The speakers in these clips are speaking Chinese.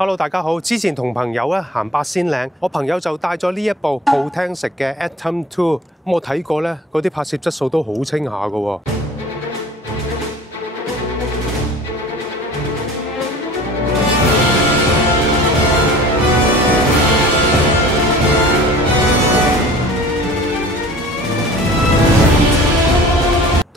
Hello，大家好。之前同朋友咧行八仙岭，我朋友就帶咗呢一部好聽食嘅 Atom Two，咁我睇過咧，嗰啲拍攝質素都好清下㗎喎。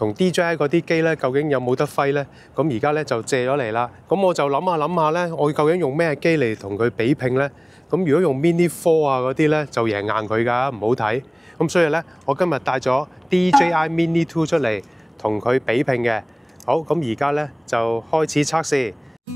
同 DJI 嗰啲機咧，究竟有冇得揮呢？咁而家咧就借咗嚟啦。咁我就諗下諗下咧，我究竟用咩機嚟同佢比拼呢？咁如果用 Mini Four 啊嗰啲咧，就贏硬佢㗎，唔好睇。咁所以咧，我今日帶咗 DJI Mini Two 出嚟同佢比拼嘅。好，咁而家咧就開始測試。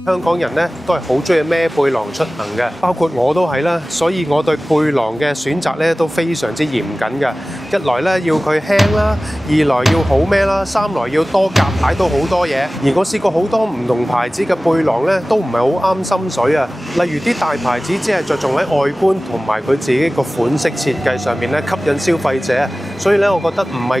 香港人咧都係好中意孭背囊出行嘅，包括我都係啦，所以我對背囊嘅選擇咧都非常之嚴謹嘅。一來咧要佢輕啦，二來要好孭啦，三來要多夾牌都好多嘢。而我試過好多唔同牌子嘅背囊咧，都唔係好啱心水啊。例如啲大牌子只係着重喺外觀同埋佢自己個款式設計上面咧，吸引消費者。所以咧，我覺得唔係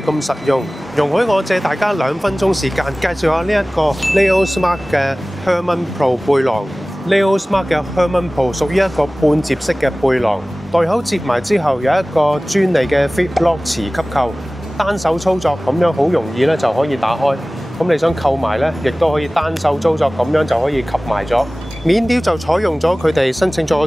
咁實用。容許我借大家兩分鐘時間介紹下呢一個 Leo Smart 嘅 Herman Pro 背囊。Leo Smart 嘅 Herman Pro 屬於一個半接式嘅背囊，袋口接埋之後有一個專利嘅 Fit Lock 磁吸扣，單手操作咁樣好容易咧就可以打開。咁你想扣埋咧，亦都可以單手操作咁樣就可以吸埋咗。面料就採用咗佢哋申請咗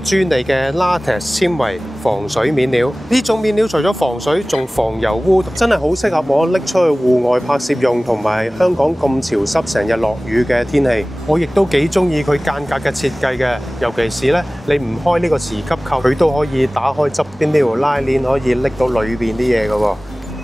專利嘅 Latex 纖維防水面料。呢種面料除咗防水，仲防油污，真係好適合我拎出去戶外拍攝用，同埋香港咁潮濕、成日落雨嘅天氣。我亦都幾中意佢間隔嘅設計嘅，尤其是咧你唔開呢個磁吸扣，佢都可以打開側邊呢條拉鏈，可以拎到裏邊啲嘢嘅喎。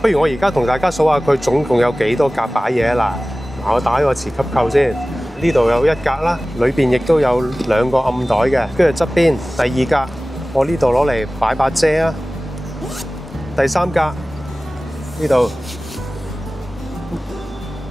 不如我而家同大家數下佢總共有幾多格擺嘢啦。嗱，我打開個磁吸扣先。呢度有一格啦，裏邊亦都有兩個暗袋嘅，跟住側邊第二格，我呢度攞嚟擺把遮啊。第三格呢度，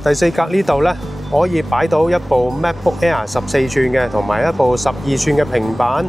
第四格呢度呢，可以擺到一部 MacBook Air 十四寸嘅，同埋一部十二寸嘅平板。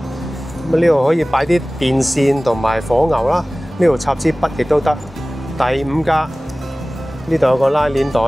咁呢度可以擺啲電線同埋火牛啦。呢度插支筆亦都得。第五格呢度有個拉鏈袋，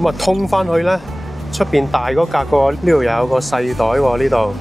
咁啊通返去呢。出邊大嗰格個，呢度有個細袋喎，呢度，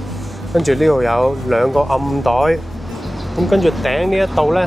跟住呢度有兩個暗袋，咁跟住頂呢一度呢，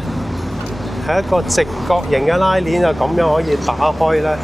係一個直角形嘅拉鏈啊，咁樣可以打開呢，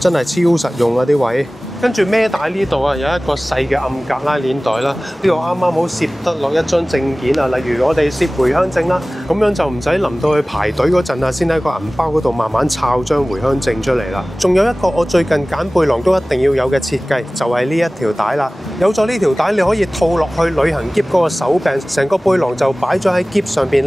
真係超實用啊啲位。跟住孭帶呢度啊，有一個細嘅暗格拉鏈袋啦，呢度啱啱好攝得落一張證件啊，例如我哋攝回鄉證啦，咁樣就唔使臨到去排隊嗰陣啊，先喺個銀包嗰度慢慢抄張回鄉證出嚟啦。仲有一個我最近揀背囊都一定要有嘅設計，就係呢一條帶啦。有咗呢條帶，你可以套落去旅行夾嗰個手柄，成個背囊就擺咗喺夾上邊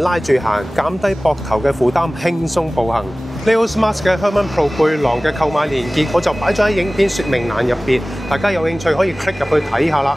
拉住行，減低膊頭嘅負擔，輕鬆步行。Leo Smart 嘅 Herman Pro 背囊嘅購買連結，我就擺咗喺影片說明欄入面，大家有興趣可以 click 入去睇下啦。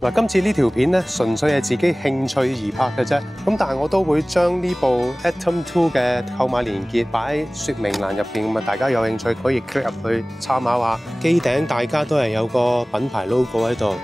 嗱，今次呢條片咧，純粹係自己興趣而拍嘅啫。咁但係我都會將呢部 Atom Two 嘅購買連結擺喺說明欄入面，咁大家有興趣可以 click 入去參考下。機頂大家都係有個品牌 logo 喺度，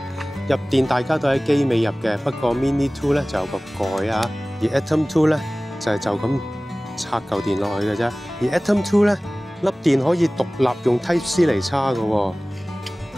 入電大家都喺機尾入嘅，不過 Mini Two 就有個蓋啊，而 Atom Two 就係就咁。插嚿電落去嘅啫，而 Atom Two 咧粒電可以獨立用 Type C 嚟插嘅喎，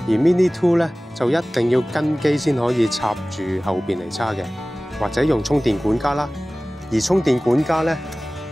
而 Mini Two 咧就一定要跟机先可以插住後邊嚟插嘅，或者用充電管家啦。而充電管家咧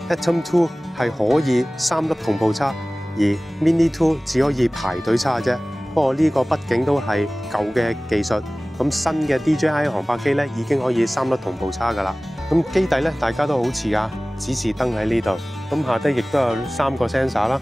，Atom Two 係可以三粒同步插，而 Mini Two 只可以排隊插啫。不過呢個畢竟都係舊嘅技術，咁新嘅 DJI 航拍機咧已經可以三粒同步叉噶啦。咁機底咧大家都好似啊。指示燈喺呢度，咁下低亦都有三個 sensor 啦，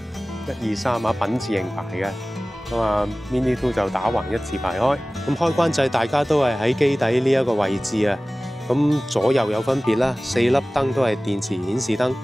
一二三啊，品字形排嘅，咁啊 Mini Two 就打橫一字排開，咁開關掣大家都係喺機底呢一個位置啊，咁左右有分別啦，四粒燈都係電池顯示燈，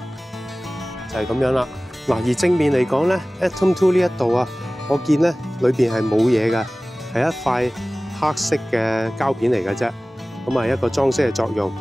就係咁樣啦。嗱，而正面嚟講咧，Atom Two 呢一度啊，我見咧裏邊係冇嘢嘅，係一塊黑色嘅膠片嚟嘅啫，咁啊一個裝飾嘅作用。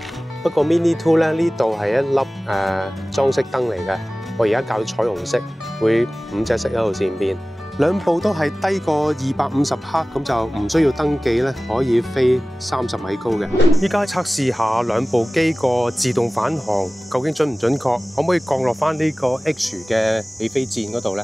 不過 Mini Two 咧，呢度係一粒誒裝飾燈嚟嘅，我而家校彩虹色，會五隻色喺度前邊，兩部都係低過二百五十克，咁就唔需要登記咧，可以飛三十米高嘅。依家測試下兩部機個自動返航究竟準唔準確，可唔可以降落翻呢個 H 嘅起飛鍵嗰度咧？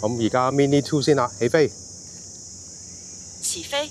咁而家 Mini Two 先啦，起飛，起飛。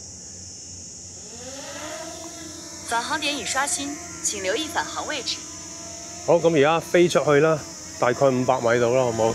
返航點已刷新，請留意返航位置。好，咁而家飛出去啦，大概五百米度啦，好冇？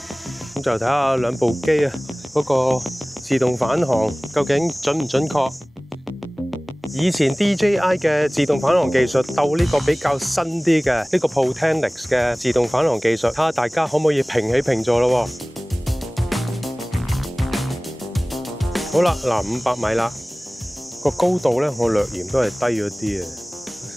咁就睇下兩部機啊，嗰個自動返航究竟準唔準確？以前 DJI 嘅自動返航技術鬥呢個比較新啲嘅呢個 Potenix 嘅自動返航技術，睇下大家可唔可以平起平坐咯？好啦，嗱，五百米啦，個高度咧，我略嫌都係低咗啲嘅，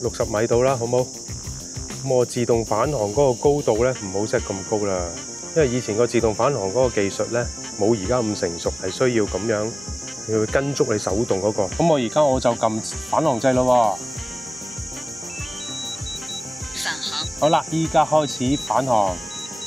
六十米度啦，好冇？咁我自動返航嗰個高度咧，唔好 set 咁高啦，因為以前個自動返航嗰個技術咧，冇而家咁成熟，係需要咁樣。你會跟足你手動嗰個，咁我而家我就撳返航掣咯。返航。好啦，依家開始返航，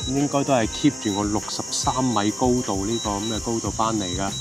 應該都係 keep 住我六十三米高度呢個咁嘅高度翻嚟噶。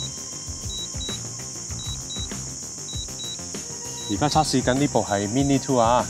而家測試緊呢部係 Mini Two 啊。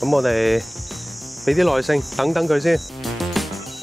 咁我哋俾啲耐性，等等佢先。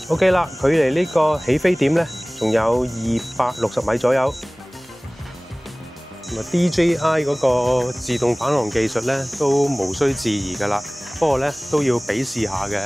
OK 啦，距離呢個起飛點咧，仲有二百六十米左右，DJI 嗰個自動返航技術咧都無需置疑噶啦。不過咧都要比試下嘅。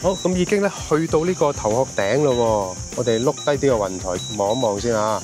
好，咁已經咧去到呢個頭殼頂咯。我哋碌低啲個雲台望一望先啊。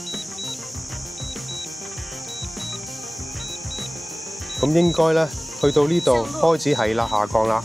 咁應該咧去到呢度開始係啦，下降啦。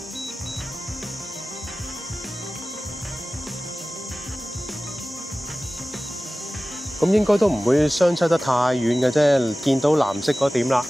咁應該都唔會相差得太遠嘅啫，見到藍色嗰點啦，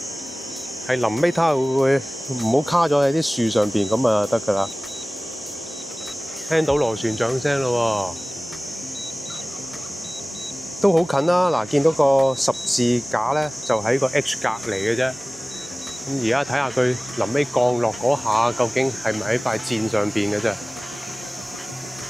係臨尾睇下會唔好卡咗喺啲樹上邊咁啊得噶啦。聽到螺旋槳聲咯，都好近啦。嗱，見到個十字架咧，就喺個 H 隔離嘅啫。咁而家睇下佢臨尾降落嗰下，究竟係咪喺塊箭上邊嘅啫？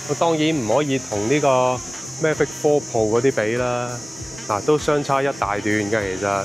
我當然唔可以同呢個 Mavic 4 Pro 嗰啲比啦，嗱都相差一大段嘅其實，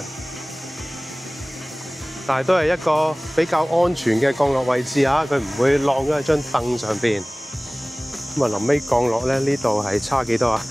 但係都係一個比較安全嘅降落位置啊，佢唔會晾咗喺張凳上邊。咁啊，臨尾降落咧，呢度係差幾多啊？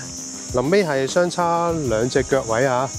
臨尾係相差兩隻腳位啊，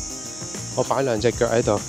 我擺兩隻腳喺度。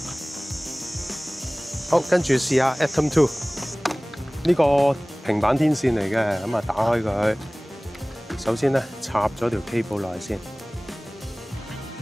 好，跟住試下 Atom Two 呢個平板天線嚟嘅，咁啊打開佢。首先咧，插咗條 cable 落嚟先，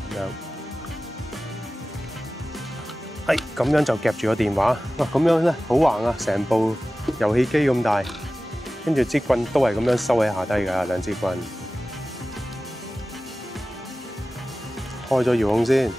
咁樣，係咁樣就夾住個電話。哇，咁樣咧好橫啊，成部遊戲機咁大，跟住支棍都係咁樣收喺下低㗎，兩支棍。開咗遙控先，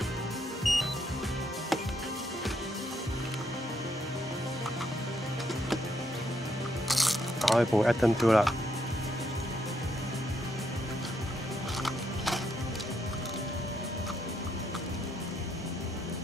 打開部 Atom Two 啦。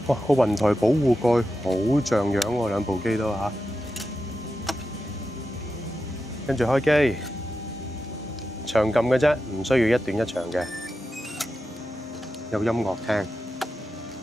哇！個雲台保護蓋好像樣喎，兩部機都嚇。跟住開機，長撳嘅啫，唔需要一段一長嘅，有音樂聽。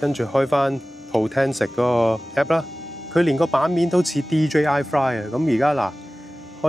跟住開翻 Potenix 嗰個 app 啦，佢連個版面都似 DJI Fly 啊！咁而家嗱，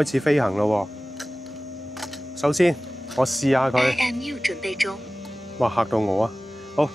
開始飛行咯。首先我試下佢。IMU 準備中。哇！嚇到我啊！好。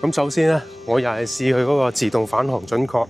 咁首先咧，我又係試佢嗰個自動返航準確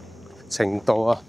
程度啊！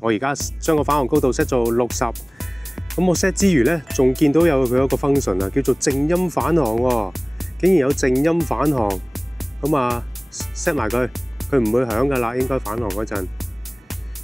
我而家將個返航高度 set 做六十，咁我 set 之餘咧，仲見到有佢有個 function 啊，叫做靜音返航喎，竟然有靜音返航，咁啊 set 埋佢，佢唔會響噶啦，應該返航嗰陣。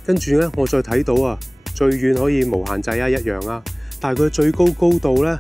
跟住咧，我再睇到啊，最遠可以無限制啊，一樣啊，但系佢最高高度咧，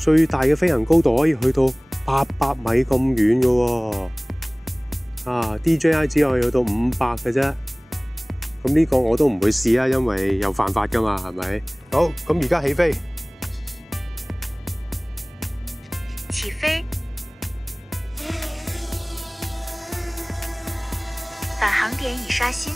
最大嘅飛行高度可以去到八百米咁遠嘅喎。啊，DJI 只可以去到五百嘅啫，咁呢個我都唔會試啊，因為又犯法噶嘛，係咪？好，咁而家起飛，起飛，返航點已刷新。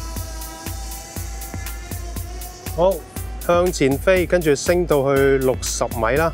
好，向前飛，跟住升到去六十米啦，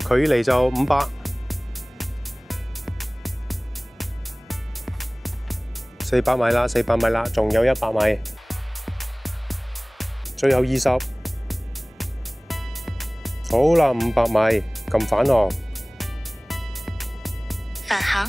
距離就五百。四百米啦，四百米啦，仲有一百米，最後二十，好啦，五百米，撳返航，返航。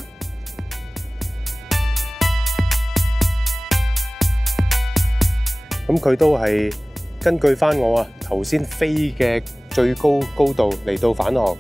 咁佢都係根據翻我啊頭先飛嘅最高高度嚟到返航，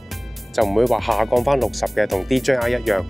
就唔會話下降翻六十嘅，同 DJI 一樣。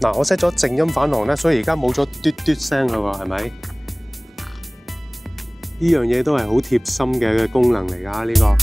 嗱，我 set 咗靜音返航咧，所以而家冇咗嘟嘟聲啦喎，係咪？呢樣嘢都係好貼心嘅功能嚟㗎，呢、個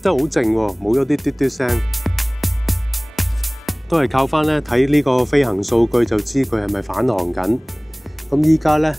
真係好靜喎，冇咗啲嘟嘟聲。都係靠翻咧睇呢個飛行數據就知佢係咪返航緊。咁依家咧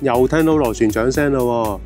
又聽到螺旋掌聲咯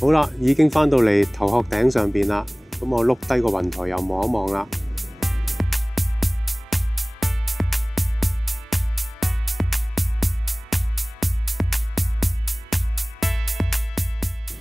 喎。好啦，已經翻到嚟頭殼頂上邊啦。咁我碌低個雲台又望一望啦。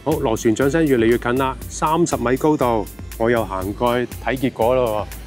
好，螺旋掌聲越嚟越近啦，三十米高度，我又行過去睇結果咯喎。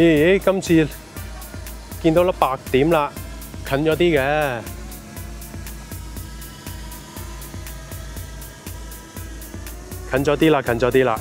咦咦，今次見到粒白點啦，近咗啲嘅。近咗啲啦，近咗啲啦。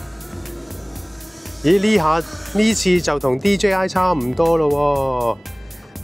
咦？呢下呢次就同 DJI 差唔多咯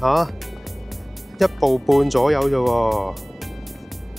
喎，啊，一步半左右啫喎，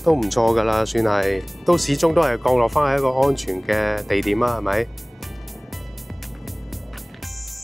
都唔錯噶啦，算係，都始終都係降落翻喺一個安全嘅地點啊，係咪？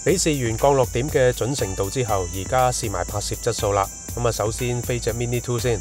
比試完降落點嘅準程度之後，而家試埋拍攝質素啦。咁啊，首先飛只 Mini Two 先。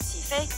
起飞。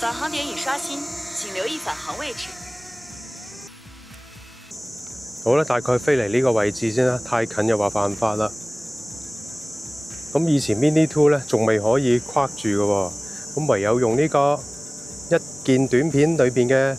返航点已刷新，请留意返航位置。好啦，大概飛嚟呢個位置先啦，太近又話犯法啦。咁以前 Mini Two 咧仲未可以框住嘅喎，咁唯有用呢個一件短片裏邊嘅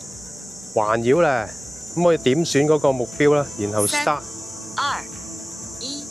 環繞咧，咁可以點選嗰個目標啦，然後 start，二一，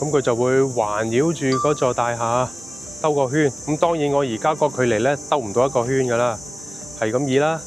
咁佢就會環繞住嗰座大廈兜個圈。咁當然我而家個距離咧兜唔到一個圈噶啦，係咁易啦。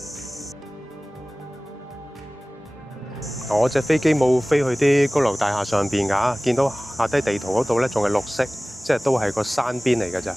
我隻飛機冇飛去啲高樓大廈上邊㗎，見到下低地圖嗰度咧仲係綠色，即係都係個山邊嚟㗎咋。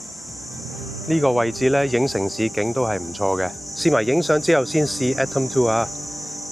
呢個位置咧影城市景都係唔錯嘅。試埋影相之後先試 Atom Two 啊，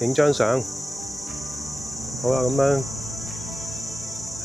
影張相。好啦，咁樣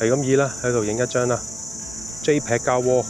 係咁易啦，喺度影一張啦。JPEG 加 RAW。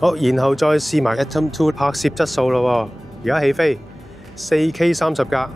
好，然後再試埋 Atom Two 拍攝質素咯。而家起飛，四 K 三十格。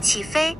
起飞。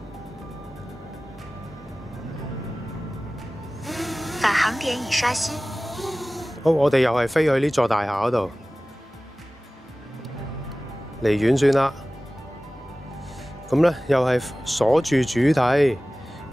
返航点已刷新。好，我哋又係飛去呢座大廈嗰度，離遠算啦。咁咧又係鎖住主體，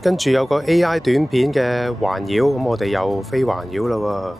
跟住有個 AI 短片嘅環繞，咁我哋又飛環繞啦喎。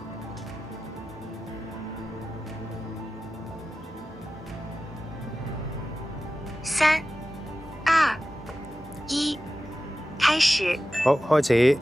三、二、一，开始。好，開始，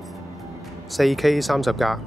四 K 三十格。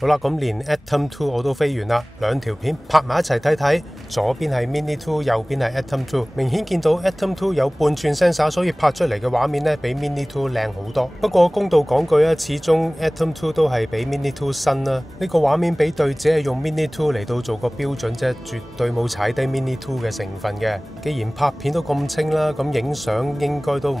好啦，咁連 Atom Two 我都飛完啦，兩條片拍埋一齊睇睇，左邊係 Mini Two，右邊係 Atom Two。明顯見到 Atom Two 有半寸声沙所以拍出嚟嘅畫面咧比 Mini Two 靓好多。不過公道講句啊，始終 Atom Two 都係比 Mini Two 新啦。呢個畫面比對只係用 Mini Two 嚟到做個標準啫，絕對冇踩低 Mini Two 嘅成分嘅。既然拍片都咁清啦，咁影相應該都唔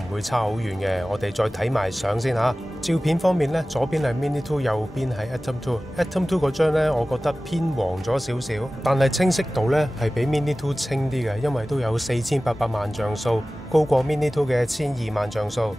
會差好遠嘅。我哋再睇埋相先吓。照片方面咧，左邊係 Mini Two，右邊係 Atom Two。Atom Two 嗰張咧，我覺得偏黃咗少少，但係清晰度咧係比 Mini Two 清啲嘅，因為都有四千八百萬像素，高過 Mini Two 嘅千二萬像素。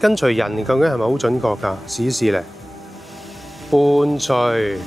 跟隨人究竟係咪好準確㗎？試一試咧，伴隨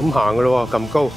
咁行㗎咯喎，咁高。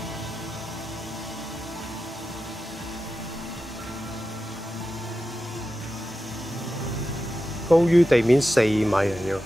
高於地面四米啊要。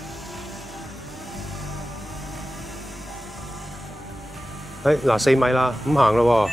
诶嗱四米啦，咁行咯喎。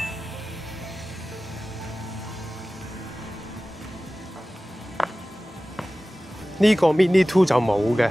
呢個 Mini Two 就冇嘅。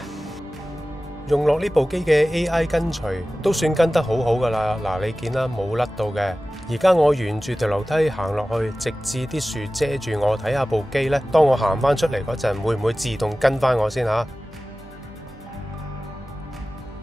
用落呢部機嘅 A.I. 跟隨都算跟得好好噶啦。嗱，你見啦，冇甩到嘅。而家我沿住條樓梯行落去，直至啲樹遮住我，睇下部機呢。當我行翻出嚟嗰陣，會唔會自動跟翻我先吓？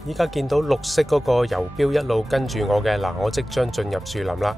依家見到綠色嗰個游標一路跟住我嘅，嗱，我即將進入樹林啦，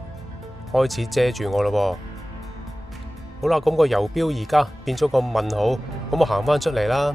開始遮住我咯。好啦，咁個游標而家變咗個問號，咁我行翻出嚟啦，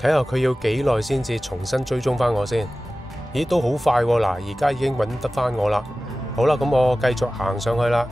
睇下佢要幾耐先至重新追蹤翻我先。咦，都好快喎！嗱，而家已經揾得翻我啦。好啦，咁我繼續行上去啦。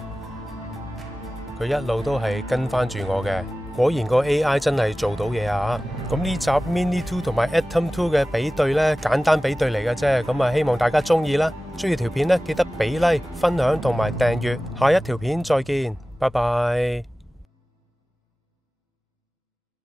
佢一路都係跟翻住我嘅，果然個 A.I. 真係做到嘢啊！咁呢集 Mini Two 同埋 Atom Two 嘅比對呢，簡單比對嚟嘅啫。咁啊，希望大家中意啦。中意條片呢，記得俾 like、分享同埋訂閱。下一條片再見，拜拜。